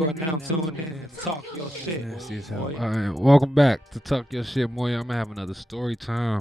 You are now tuned in to Talk Your Shit. Nasty as hell. boy. All right, welcome back to Talk Your Shit, boy. I'm gonna have another story time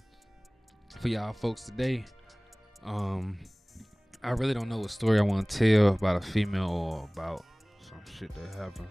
for y'all folks today. Um, I really don't know what story I want to tell about a female or about some shit that happened.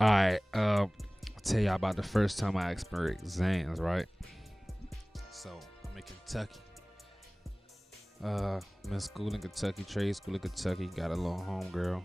All right, um, I'll tell y'all about the first time I experienced Zans, right? So I'm in Kentucky. Uh, I'm in school in Kentucky, trade school in Kentucky. Got a little homegirl.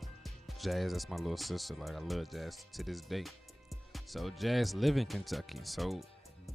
Jazz, that's my little sister. Like I love Jazz to this day. So Jazz live in Kentucky. So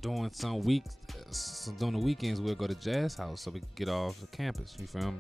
during some weeks, uh, so during the weekends, we'll go to Jazz house so we can get off the campus. You feel me?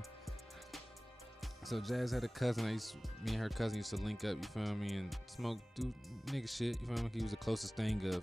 So Jazz had a cousin. I used, me and her cousin used to link up. You feel me? And smoke, do nigga shit. You feel me? He was the closest thing of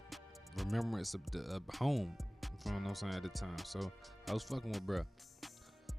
remembrance of the of home. You feel what I'm saying at the time. So I was fucking with bruh.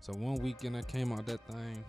So one weekend I came out that thing,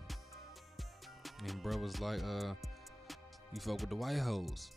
and bro was like, uh, you fuck with the white hoes.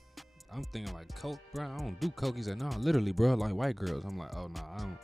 I'm thinking like coke, bro. I don't do coke. He said, no, literally, bro, like white girls. I'm like, oh no, I don't.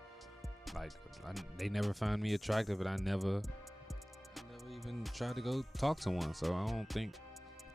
Like, I, they never find me attractive, and I never, I never even tried to go talk to one. So I don't think.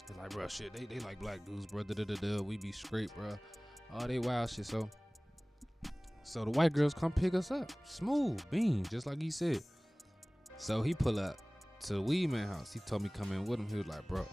It's like, bro, shit, they, they like black dudes, bro. Da da da da. We be straight, bro. Oh, they wild shit. So, so the white girls come pick us up, smooth bean, just like he said. So he pull up to the weed man house. He told me come in with him. He was like, bro,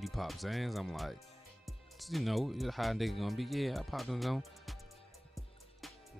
you pop Zans? I'm like, you know, how nigga gonna be? Yeah, I popped them on.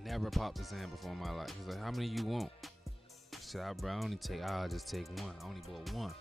Never popped a Zan before in my life. He's like, how many you want? I said, I, bro, I only take, I'll just take one. I only bought one.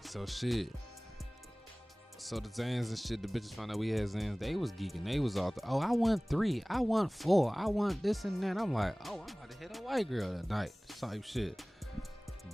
So shit. So the Zans and shit, the bitches found out we had Zans. They was geeking. They was all, oh, I want three. I want four. I want this and that. I'm like, oh, I'm about to hit a white girl tonight. Type shit.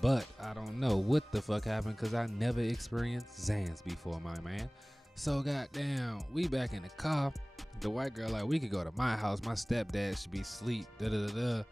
But I don't know what the fuck happened because I never experienced Zans before, my man. So goddamn, we back in the car. The white girl like, we could go to my house. My stepdad should be asleep. Da da da da.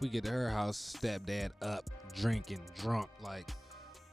We get to her house. Stepdad up, drinking, drunk. Like,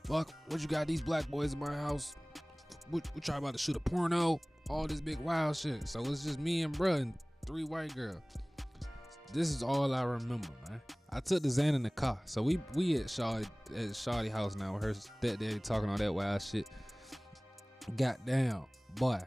fuck, what you got? These black boys in my house. We, we try about to shoot a porno. All this big wild shit. So it's just me and bruh and three white girls. This is all I remember, man. I took the Xan in the car. So we we at Shawty at Shawty house now with her stepdaddy talking all that wild shit. Got down. Boy,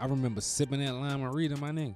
I remember sipping that Lime-A-Rita, my nigga.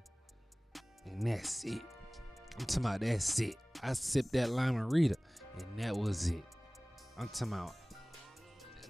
And that's it. I'm talking about that's it. I sipped that Lime-A-Rita, and that was it. I'm talking about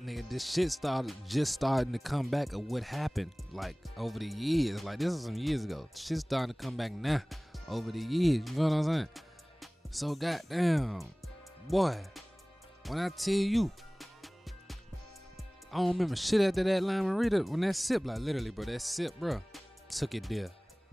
nigga, this shit started just starting to come back of what happened like over the years. Like this is some years ago. Shit starting to come back now over the years. You know what I'm saying? So goddamn, boy, when I tell you, I don't remember shit after that Lime-A-Rita. When that sip, like literally, bro, that sip, bro, took it there.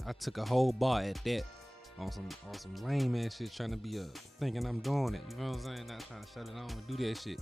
I took a whole bar at that on some on some lame ass shit, trying to be a thinking I'm doing it. You know what I'm saying? Not trying to shut it on and do that shit.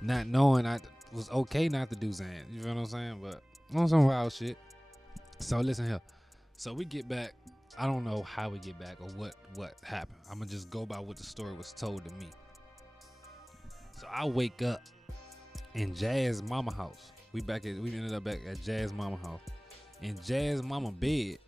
Not knowing I was okay not to do Zan. You know what I'm saying? But on some wild shit. So listen here. So we get back. I don't know how we get back or what what happened. I'm gonna just go by what the story was told to me. So I wake up in Jazz Mama house. We back at we ended up back at Jazz Mama house. In Jazz Mama bed,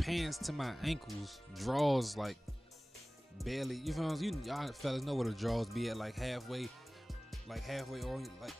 pants to my ankles, drawers like barely. You feel you y'all fellas know where the drawers be at like halfway, like halfway or like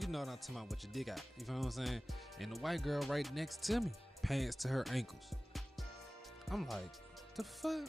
you know what I'm talking about. What your dick out. You feel what I'm saying? And the white girl right next to me, pants to her ankles. I'm like, the fuck?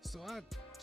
So I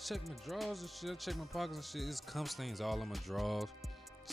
check my drawers and shit, check my pockets and shit. It's cum stains all in my drawers.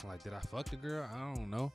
I'm like, did I fuck the girl? I don't know.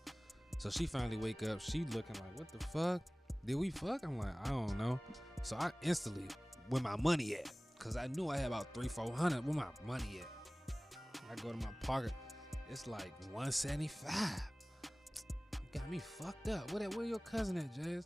So she finally wake up. She looking like, what the fuck? Did we fuck? I'm like, I don't know. So I instantly, where my money at? Cause I knew I had about three, four hundred. Where my money at? I go to my pocket. It's like 175. Got me fucked up. Where that? Where your cousin at, Jazz?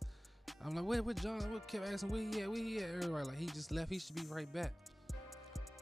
I'm like, where, where John? What kept asking, where he at? Where he at? Everybody like, he just left. He should be right back.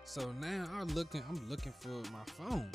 So now I'm looking. I'm looking for my phone,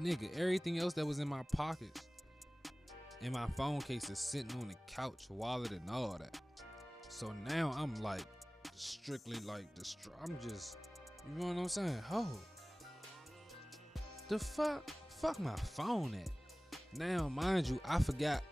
nigga. Everything else that was in my pockets, in my phone case, is sitting on the couch, wallet and all that. So now I'm like, strictly like distro. I'm just, you know what I'm saying? Oh, the fuck, fuck my phone at. Now, mind you, I forgot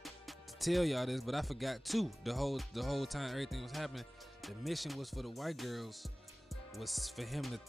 tell y'all this, but I forgot too. The whole the whole time everything was happening, the mission was for the white girls was for him to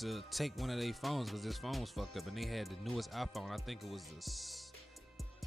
to take one of their phones because this phone was fucked up and they had the newest iPhone. I think it was this.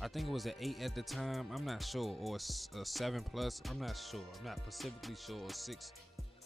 I think it was an eight at the time. I'm not sure, or a, seven plus. I'm not sure. I'm not specifically sure, or six,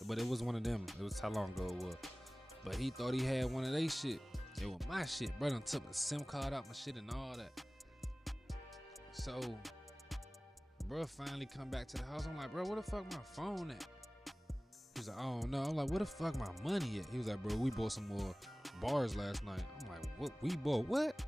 but it was one of them. It was how long ago it was. But he thought he had one of they shit. It was my shit, bro. Done took the SIM card out my shit and all that. So, bro, finally come back to the house. I'm like, bro, where the fuck my phone at? He's like, I don't know. I'm like, where the fuck my money at? He was like, bro, we bought some more bars last night. I'm like, what? We bought what?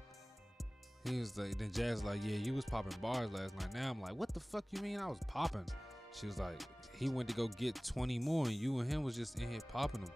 He was like, then Jazz like, yeah, you was popping bars last night. Now I'm like, what the fuck you mean I was popping? She was like, he went to go get 20 more, and you and him was just in here popping them.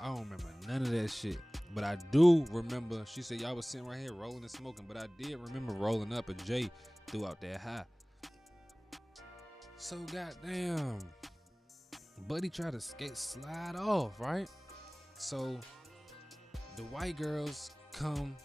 I don't remember none of that shit. But I do remember, she said, y'all was sitting right here rolling and smoking. But I did remember rolling up a J throughout that high. So goddamn, Buddy tried to skate slide off, right? So the white girls come.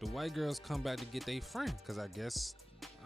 The white girls come back to get their friend, cause I guess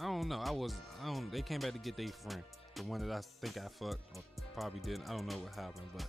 I don't know. I was I don't. They came back to get their friend, the one that I think I fucked or probably didn't. I don't know what happened, but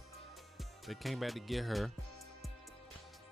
they came back to get her.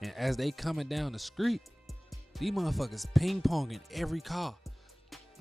And as they coming down the street, these motherfuckers ping ponging every car,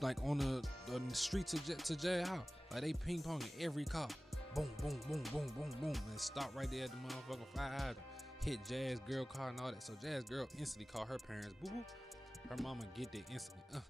like on the, on the street to J, to House. Like they ping ponging every car. Boom, boom, boom, boom, boom, boom, and stop right there at the motherfucking fire. Hit Jazz girl car and all that. So Jazz girl instantly called her parents. Boo boo. Her mama get there instantly. Uh,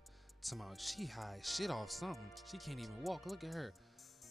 somehow she high shit off something. She can't even walk. Look at her.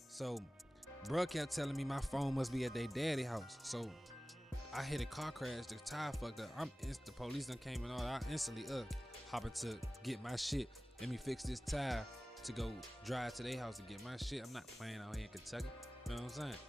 So, bruh kept telling me my phone must be at their daddy house. So I hit a car crash. The tire fucked up. I'm inst- the police done came and all. I instantly uh hopping to get my shit. Let me fix this tire to go drive to their house and get my shit. I'm not playing out here in Kentucky. You know what I'm saying?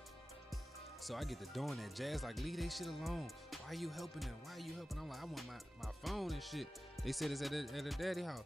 So I get to doing that. Jazz like, leave that shit alone. Why are you helping them? Why are you helping? I'm like, I want my, my phone and shit. They said it's at the, at the daddy house.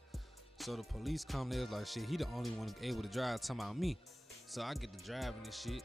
So the police come there like shit. He the only one able to drive. Talking about me. So I get to driving and shit.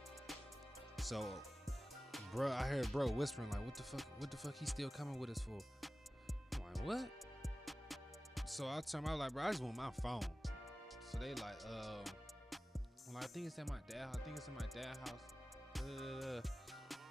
So, bro, I heard bro whispering like, "What the fuck? What the fuck? He still coming with us for?" I'm like, "What?" So I turn my like, bro, I just want my phone. So they like, uh, I'm like, I think it's at my dad. I think it's in my dad house. Uh,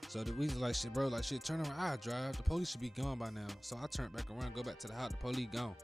so the reason like shit, bro, like shit, turn around, I drive. The police should be gone by now. So I turn back around, go back to the house. The police gone.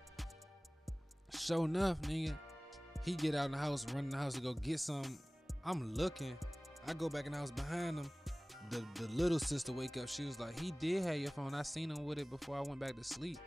Sure enough, nigga, he get out in the house, run in the house to go get some. I'm looking. I go back in the house behind him. The the little sister wake up. She was like, he did have your phone. I seen him with it before I went back to sleep.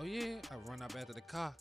Oh yeah. I run up after the car.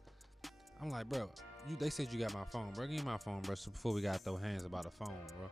I'm like, bro, you they said you got my phone, bro. Give me my phone, bro. So before we gotta throw hands about a phone, bro.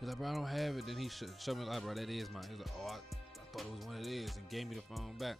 He's like, bro, I don't have it. Then he sh- showed me like, bro, that is mine. He's like, oh, I, I thought it was one of these, and gave me the phone back.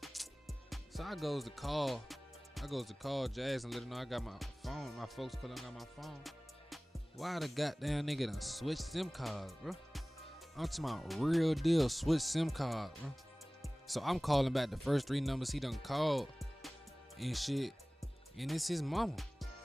So I goes to call. I goes to call Jazz and let her know I got my phone. My folks couldn't got my phone. Why the goddamn nigga done switch SIM cards, bro? I'm talking about real deal switch SIM card, bro. So I'm calling back the first three numbers he done called and shit, and it's his mama.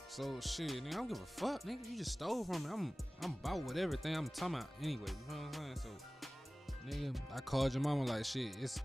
So shit, nigga, I don't give a fuck, nigga. You just stole from me. I'm I'm about with everything I'm talking about anyway. You know what I'm saying? So, nigga, I called your mama like shit. It's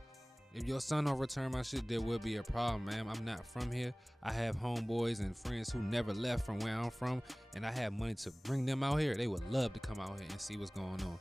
if your son don't return my shit, there will be a problem, man. I'm not from here. I have homeboys and friends who never left from where I'm from, and I have money to bring them out here. They would love to come out here and see what's going on.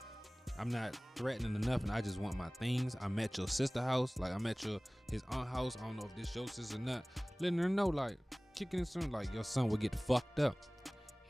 I'm not threatening enough, and I just want my things. I'm at your sister house, like I'm at your his aunt house. I don't know if this your sister or not. Letting her know, like kicking in something, like your son would get fucked up.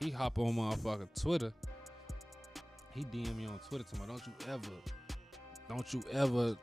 He hop on motherfucking Twitter. He DM me on Twitter to me, don't you ever, don't you ever,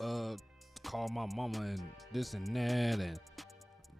uh, call my mama and this and that and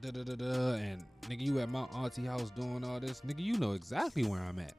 da da da da and nigga you at my auntie house doing all this nigga you know exactly where I'm at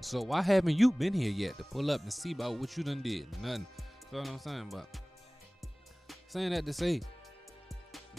so why haven't you been here yet to pull up and see about what you done did nothing know what I'm saying but saying that to say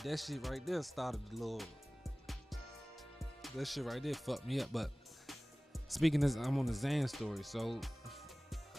that shit right there started the little that shit right there fucked me up but speaking this I'm on the Zan story so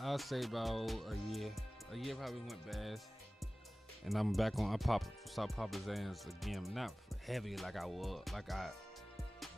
I'll say about a year a year probably went bad and I'm back on. I pop start popping Zans again, not heavy like I was, like I,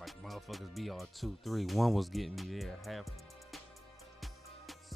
like motherfuckers be all two, three. One was getting me there, half.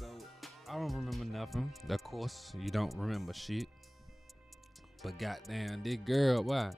So I don't remember nothing. Of course, you don't remember shit. But goddamn, this girl, why?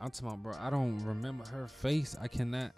I'm talking about, bro. I don't remember her face. I cannot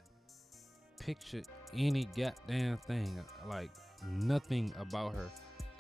picture any goddamn thing, like nothing about her.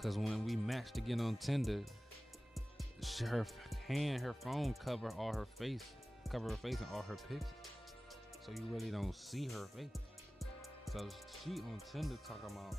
Cause when we matched again on Tinder, she, her hand, her phone cover all her face. cover her face and all her pictures, so you really don't see her face. So she on Tinder talking about,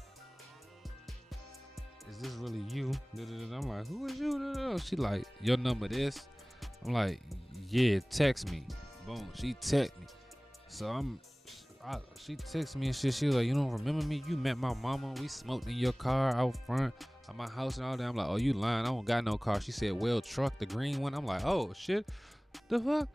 is this really you? I'm like, who is you? She like, your number this. I'm like, yeah, text me. Boom. She text me. So I'm, I, she text me and shit. She was like, you don't remember me? You met my mama. We smoked in your car out front of my house and all that. I'm like, oh, you lying? I don't got no car. She said, well, truck, the green one. I'm like, oh shit, the fuck,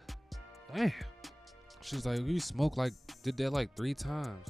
damn. She's like, we smoked like did that like three times.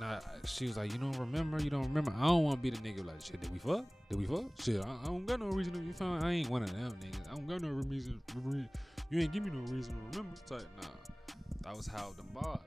And I, she was like, you don't remember? You don't remember? I don't want to be the nigga like, shit, did we fuck? Did we fuck? Shit, I, I don't got no reason to be fine. I ain't one of them niggas. I don't got no reason. re- You ain't give me no reason to remember. Type, nah. That was how the bar.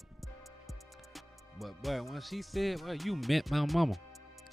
But but when she said, well, you met my mama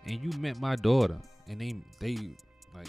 and you met my daughter and they they like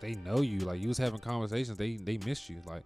they know you. Like you was having conversations, they they missed you. Like,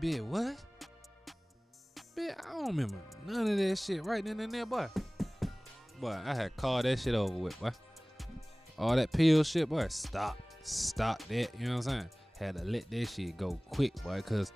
bitch, what? Bitch, I don't remember none of that shit right then and there, boy. Boy, I had called that shit over with, boy. All that pill shit, boy. Stop. Stop that. You know what I'm saying? Had to let that shit go quick, boy, cause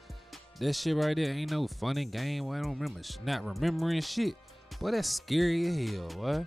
that shit right there ain't no funny game. Boy, I don't remember. Not remembering shit. Boy, that's scary as hell, boy.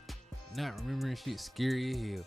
Not remembering shit scary as hell.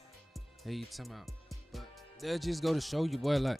Hey, you talking about? But that just go to show you, boy, like,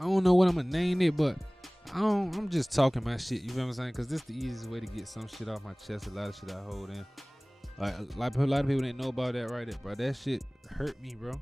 I don't know what I'm gonna name it, but I don't, I'm just talking my shit. You feel what I'm saying? Cause this the easiest way to get some shit off my chest. A lot of shit I hold in. Like a lot, of people didn't know about that right there. That shit hurt me, bro.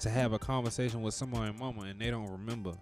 To have a conversation with somebody, mama, and they don't remember.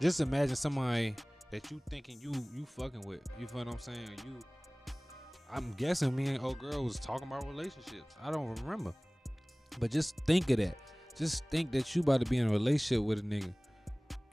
Just imagine somebody that you thinking you you fucking with. You feel what I'm saying? You, I'm guessing me and old girl was talking about relationships. I don't remember, but just think of that. Just think that you about to be in a relationship with a nigga,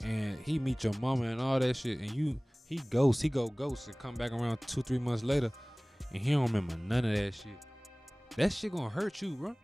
and he meet your mama and all that shit, and you he ghost, he go ghost, and come back around two three months later, and he don't remember none of that shit. That shit gonna hurt you, bro.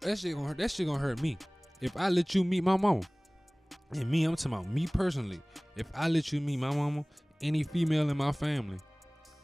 That shit gonna hurt. That shit gonna hurt me. If I let you meet my mama, and me, I'm talking about me personally. If I let you meet my mama, any female in my family,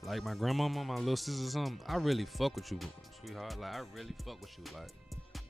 like my grandmama, my little sister, something, I really fuck with you, sweetheart. Like I really fuck with you. Like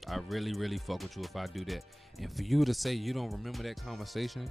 I really, really fuck with you if I do that. And for you to say you don't remember that conversation,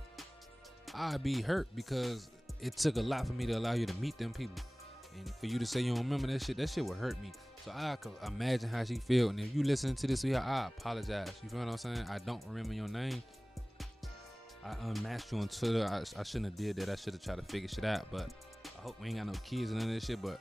I'd be hurt because it took a lot for me to allow you to meet them people. And for you to say you don't remember that shit, that shit would hurt me. So I could imagine how she feel. And if you listening to this, sweetheart, I apologize. You feel what I'm saying? I don't remember your name. I unmatched you on Twitter. I, I shouldn't have did that. I should have tried to figure shit out. But I hope we ain't got no kids and none of this shit. But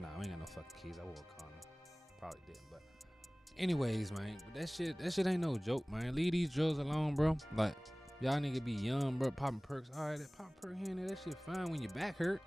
nah, we ain't got no fucking kids. I wore condom. Probably didn't. But anyways, man, that shit, that shit ain't no joke, man. Leave these drugs alone, bro. Like y'all nigga be young, bro. Popping perks. All right, that pop perk here and there, that shit fine when your back hurt.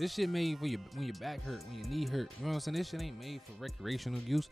This shit made for your when your back hurt, when your knee hurt. You know what I'm saying? This shit ain't made for recreational use.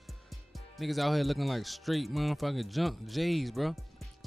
Niggas out here looking like straight motherfucking junk J's, bro.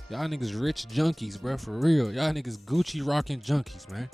Y'all niggas rich junkies, bro. For real. Y'all niggas Gucci rocking junkies, man.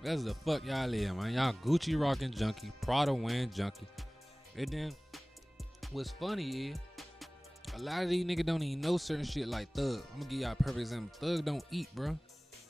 That's the fuck y'all live, man. Y'all Gucci rocking junkie, Prada wearing junkie. And then what's funny is a lot of these niggas don't even know certain shit like Thug. I'm gonna give y'all a perfect example. Thug don't eat, bro.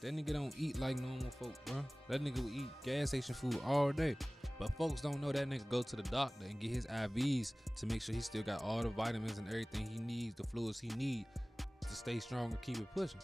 That nigga don't eat like normal folk, bro. That nigga will eat gas station food all day. But folks don't know that nigga go to the doctor and get his IVs to make sure he still got all the vitamins and everything he needs, the fluids he need to stay strong and keep it pushing.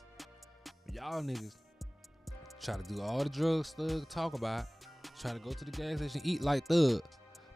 But y'all niggas try to do all the drugs Thug talk about, try to go to the gas station, eat like Thug,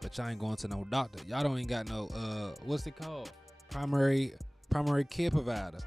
but y'all ain't going to no doctor. Y'all don't ain't got no uh what's it called? Primary primary care provider.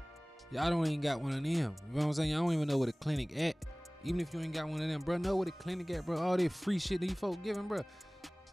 Y'all don't even got one of them. You know what I'm saying? Y'all don't even know where the clinic at. Even if you ain't got one of them, bro, know where the clinic at, bro. All that free shit these folk giving, bro.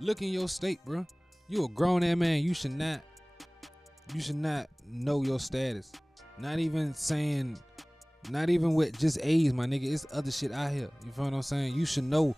Look in your state, bro. You a grown ass man. You should not. You should not know your status. Not even saying. Not even with just AIDS, my nigga. It's other shit out here. You feel what I'm saying? You should know.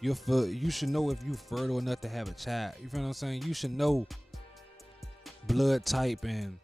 You're fer- you should know if you fertile enough to have a child. You feel what I'm saying? You should know blood type and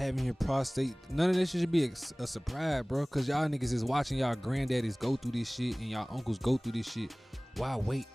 having your prostate. None of this should be a, a surprise, bro. Cause y'all niggas is watching y'all granddaddies go through this shit and y'all uncles go through this shit. Why wait?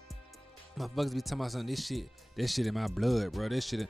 Motherfuckers be talking about something. This shit, this shit in my blood, bro. This shit. in-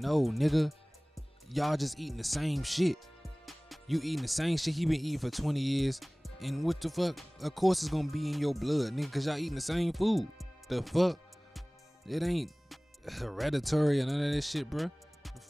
No, nigga. Y'all just eating the same shit. You eating the same shit he been eating for 20 years. And what the fuck? Of course it's gonna be in your blood, nigga, cause y'all eating the same food. The fuck? It ain't hereditary or none of that shit, bro.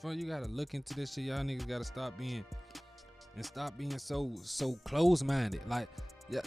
You gotta look into this shit. Y'all niggas gotta stop being and stop being so so close minded. Like, yeah,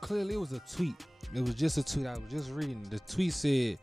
clearly it was a tweet. It was just a tweet. I was just reading. The tweet said,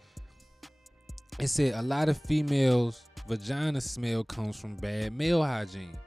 it said a lot of females' vagina smell comes from bad male hygiene.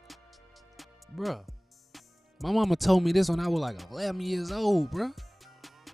Bruh, my mama told me this when I was like 11 years old, bruh.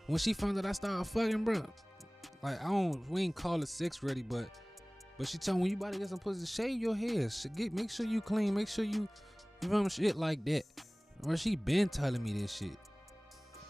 When she found out I started fucking, bruh. Like I don't, we ain't call it sex ready, but but she told me when you about to get some pussy, shave your hair. Get, make sure you clean. Make sure you, you know shit like that. Or she been telling me this shit.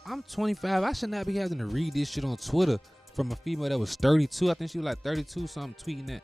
I'm 25. I should not be having to read this shit on Twitter from a female that was 32. I think she was like 32, so I'm tweeting that.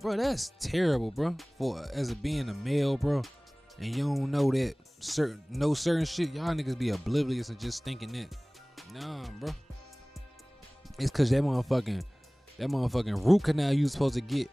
Bro, that's terrible, bro. For as a being a male, bro, and you don't know that certain know certain shit, y'all niggas be oblivious and just thinking that. Nah, bro. It's cause that motherfucking that motherfucking root canal you was supposed to get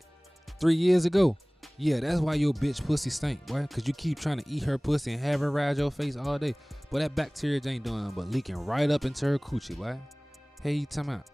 three years ago. Yeah, that's why your bitch pussy stink, boy. Cause you keep trying to eat her pussy and have her ride your face all day. But that bacteria ain't doing but leaking right up into her coochie, boy. Hey, you talking about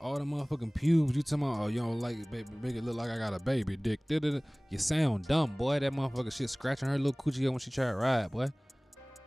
all the motherfucking pubes? You talking about, oh, you don't like it, baby, make it look like I got a baby dick. Da-da-da. You sound dumb, boy. That motherfucker shit scratching her little coochie when she try to ride, boy.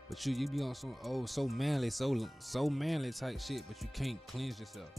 But you, you be on some, oh, so manly, so so manly type shit, but you can't cleanse yourself.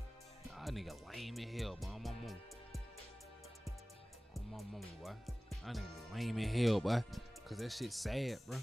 Y'all nigga lame in hell, boy. I'm on my mom. On my mama, boy. I nigga lame in hell, boy. Cause that shit sad, bro.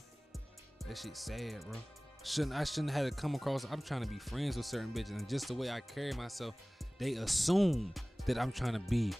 That shit sad, bro. Shouldn't I shouldn't have to come across. I'm trying to be friends with certain bitches, and just the way I carry myself, they assume that I'm trying to be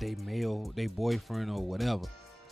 they male, they boyfriend or whatever.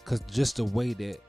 Cause just the way that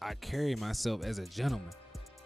I carry myself as a gentleman,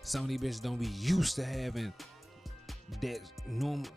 some of these bitches don't be used to having that normal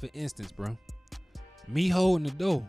for instance, bro, me holding the door,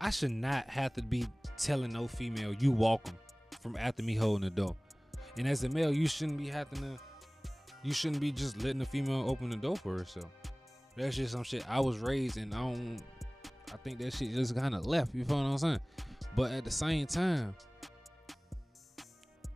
I should not have to be telling no female you welcome from after me holding the door. And as a male, you shouldn't be having to. You shouldn't be just letting the female open the door for herself. That's just some shit I was raised and I don't. I think that shit just kind of left. You feel what I'm saying? But at the same time,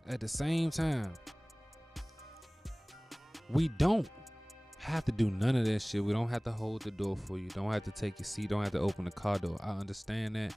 at the same time, we don't have to do none of that shit. We don't have to hold the door for you. Don't have to take your seat. Don't have to open the car door. I understand that.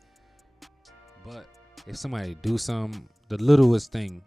But if somebody do something, the littlest thing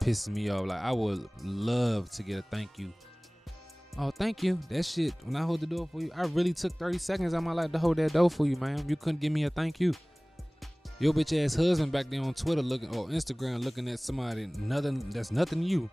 pisses me off. Like I would love to get a thank you. Oh, thank you. That shit. When I hold the door for you, I really took 30 seconds out my life to hold that door for you, man. You couldn't give me a thank you. Your bitch ass husband back there on Twitter looking or Instagram looking at somebody nothing that's nothing to you.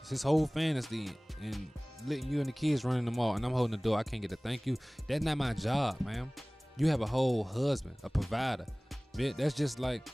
It's his whole fantasy and letting you and the kids running the mall, and I'm holding the door. I can't get a thank you. That's not my job, man. You have a whole husband, a provider. That's just like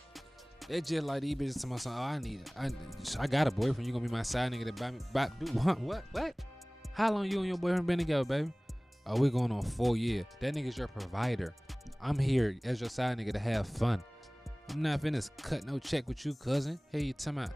that's just like these bitches to my son. Oh, I need it. I, I got a boyfriend. You gonna be my side nigga that buy me? Buy, do what? What? What? How long you and your boyfriend been together, baby? Oh, we going on four years. That nigga's your provider. I'm here as your side nigga to have fun. I'm not finna cut no check with you, cousin. Hey, you talking about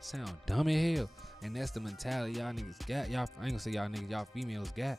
sound dumb as hell. And that's the mentality y'all niggas got. Y'all, I ain't gonna say y'all niggas, y'all females got.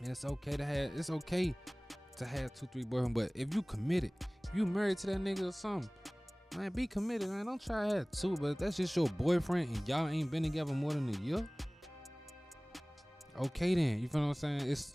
And it's okay to have, it's okay to have two, three boyfriends. But if you committed, if you married to that nigga or something, man, be committed, man. Don't try to have two, but that's just your boyfriend and y'all ain't been together more than a year. Okay then, you feel what I'm saying? It's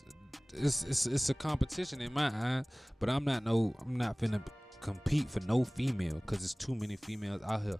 it's it's it's a competition in my eyes, but I'm not no I'm not finna compete for no female because there's too many females out here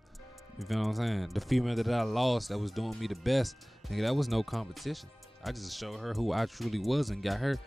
you feel what I'm saying? The female that I lost that was doing me the best, nigga, that was no competition. I just showed her who I truly was and got her.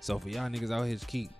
So for y'all niggas out here to keep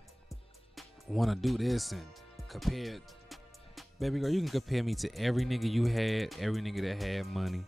wanna do this and compare baby girl, you can compare me to every nigga you had, every nigga that had money.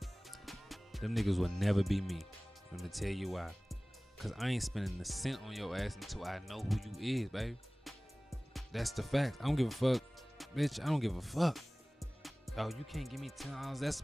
Them niggas will never be me. I'm gonna tell you why. Cause I ain't spending a cent on your ass until I know who you is, baby. That's the fact. I don't give a fuck. Bitch, I don't give a fuck. Oh, you can't give me ten dollars. That's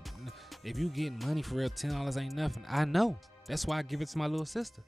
if you getting money for real, ten dollars ain't nothing. I know. That's why I give it to my little sister.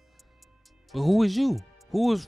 But who is you? Who is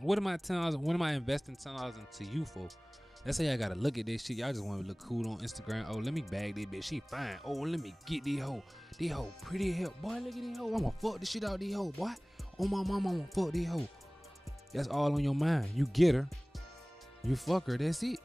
what am I ten dollars? What am I investing ten dollars into you for? That's how y'all gotta look at this shit. Y'all just want to look cool on Instagram. Oh, let me bag this bitch. She fine. Oh, let me get this hoe. This hoe pretty hell. Boy, look at this hoe. I'ma fuck the shit out this hoe, boy. Oh my mama, I'ma fuck this hoe. That's all on your mind. You get her. You fuck her. That's it.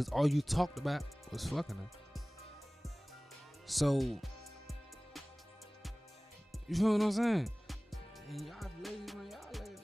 Cause all you talked about was fucking her. So you feel what I'm saying? And y'all ladies, man, y'all ladies.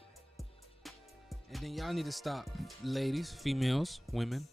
And then y'all need to stop, ladies, females, women.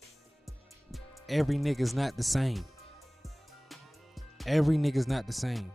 Every nigga's not the same. every nigga's not the same.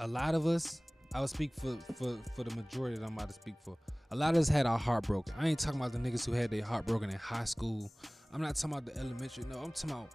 A lot of us, I would speak for for for the majority that I'm about to speak for. A lot of us had our heart broken. I ain't talking about the niggas who had their heart broken in high school. I'm not talking about the elementary. No, I'm talking about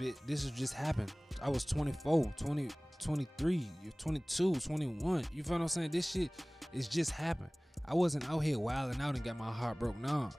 bitch, this has just happened. I was 24, 20, 23, you're 22, 21. You feel what I'm saying? This shit is just happened. I wasn't out here wilding out and got my heart broke. Nah.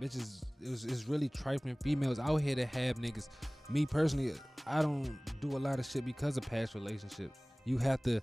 Bitches, it was it's really trifling females out here that have niggas. Me personally, I don't do a lot of shit because of past relationships. You have to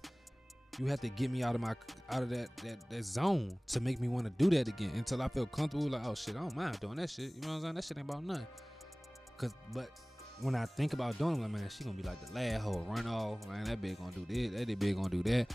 you have to get me out of my out of that that, that zone to make me want to do that again until I feel comfortable. Like, oh shit, I don't mind doing that shit. You know what I'm saying? That shit ain't about nothing. Cause, but when I think about doing like, man, she gonna be like the last hoe run off. Man, that bitch gonna do this. That bitch gonna do that.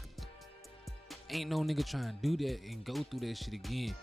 Ain't no nigga trying to do that and go through that shit again.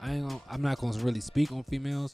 I ain't gonna. I'm not gonna really speak on females.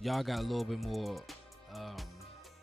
Y'all got a little bit more, um,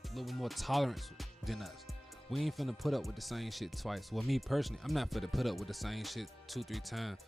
a little bit more tolerance than us. We ain't finna put up with the same shit twice. Well, me personally, I'm not finna put up with the same shit two, three times.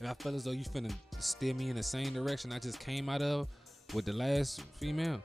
If I feel as though you finna steer me in the same direction I just came out of with the last female,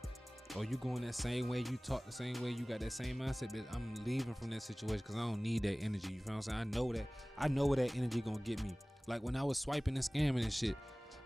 or you going that same way, you talk the same way, you got that same mindset, I'm leaving from that situation because I don't need that energy. You feel what I'm saying? I know that. I know where that energy gonna get me. Like when I was swiping and scamming and shit.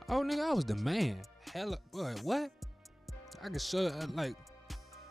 Oh nigga, I was the man. Hella, boy, what? I could show uh, like,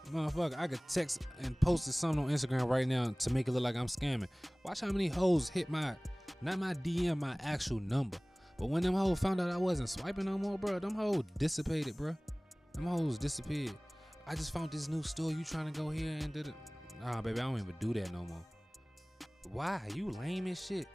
motherfucker. I could text and post something on Instagram right now to make it look like I'm scamming. Watch how many hoes hit my, not my DM, my actual number. But when them hoes found out I wasn't swiping no more, bro, them hoes dissipated, bro. Them hoes disappeared. I just found this new store. You trying to go here and did it? Nah, baby, I don't even do that no more. Why? You lame as shit.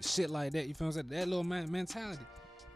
Shit like that. You feel what I'm saying? That little mentality.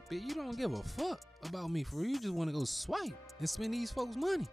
But you don't give a fuck about me for real. You just want to go swipe and spend these folks' money.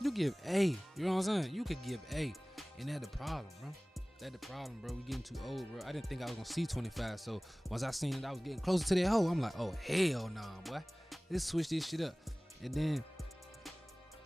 You give A. You know what I'm saying? You could give A. And that's the problem, bro. That's the problem, bro. We getting too old, bro. I didn't think I was gonna see 25. So once I seen it, I was getting closer to that hole, I'm like, oh hell nah, boy. Let's switch this shit up. And then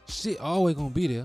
shit always gonna be there.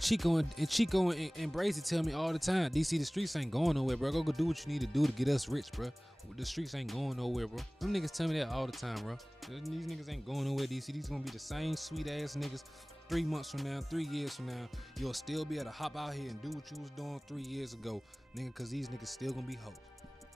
Chico and, and Chico and, and Brazy tell me all the time, DC, the streets ain't going nowhere, bro. Go go do what you need to do to get us rich, bro. The streets ain't going nowhere, bro. Them niggas tell me that all the time, bro. These niggas ain't going nowhere, DC. These gonna be the same sweet ass niggas three months from now, three years from now. You'll still be able to hop out here and do what you was doing three years ago, nigga, cause these niggas still gonna be hoes.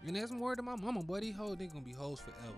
And that's more to my mama. These hoes, they gonna be hoes forever.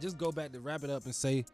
Just go back to wrap it up and say,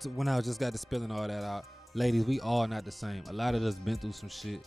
to when I just got to spilling all that out ladies, we all not the same. A lot of us been through some shit.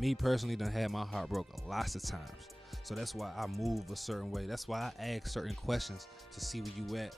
Me personally done had my heart broke lots of times. So that's why I move a certain way. That's why I ask certain questions to see where you at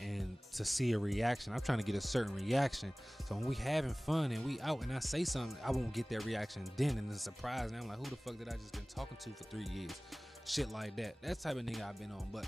and to see a reaction. I'm trying to get a certain reaction. So when we having fun and we out and I say something, I won't get that reaction then and a surprise. And I'm like, who the fuck did I just been talking to for three years? Shit like that. That's type of nigga I've been on. But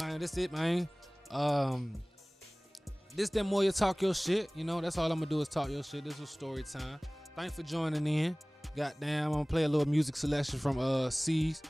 man, that's it, man. Um, this that more you talk your shit. You know, that's all I'm gonna do is talk your shit. This was story time. Thanks for joining in. Goddamn, I'm gonna play a little music selection from uh C's.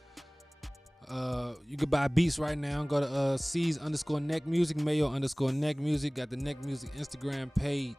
Uh, you can buy beats right now. Go to uh C's underscore neck music, Mayo underscore neck music. Got the neck music Instagram page.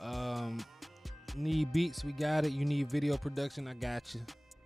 Um, need beats, we got it. You need video production, I got you.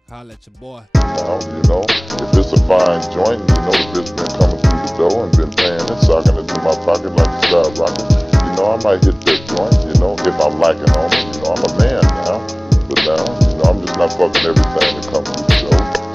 Holla at your boy. Now, you know, if it's a fine joint, you know the bitch been coming through the door and been paying it, sucking it to my pocket like a star rocket. You know, I might hit that joint, you know, if I'm liking on it. You know, I'm a man now. But now, you know, I'm just not fucking everything that comes.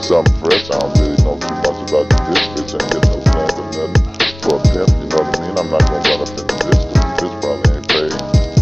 Something fresh, I don't really know too much about the bitch. Ain't getting no slant or nothing for a pimp, you know what I mean? I'm not gonna run up in the bitch, 'cause the bitch probably ain't paid,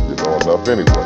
you know, enough anyway.